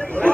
Thank you.